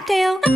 cocktail.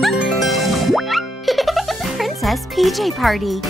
Princess PJ Party.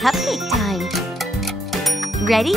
Cupcake time. Ready?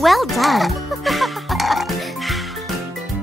Well done.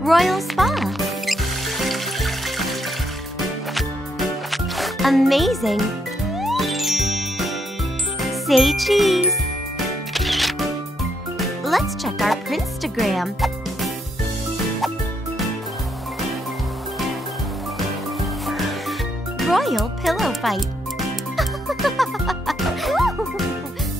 Royal Spa. Amazing. Say cheese. Let's check our Prinstagram. Royal Pillow Fight.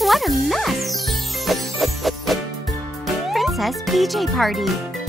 what a mess! Princess PJ Party.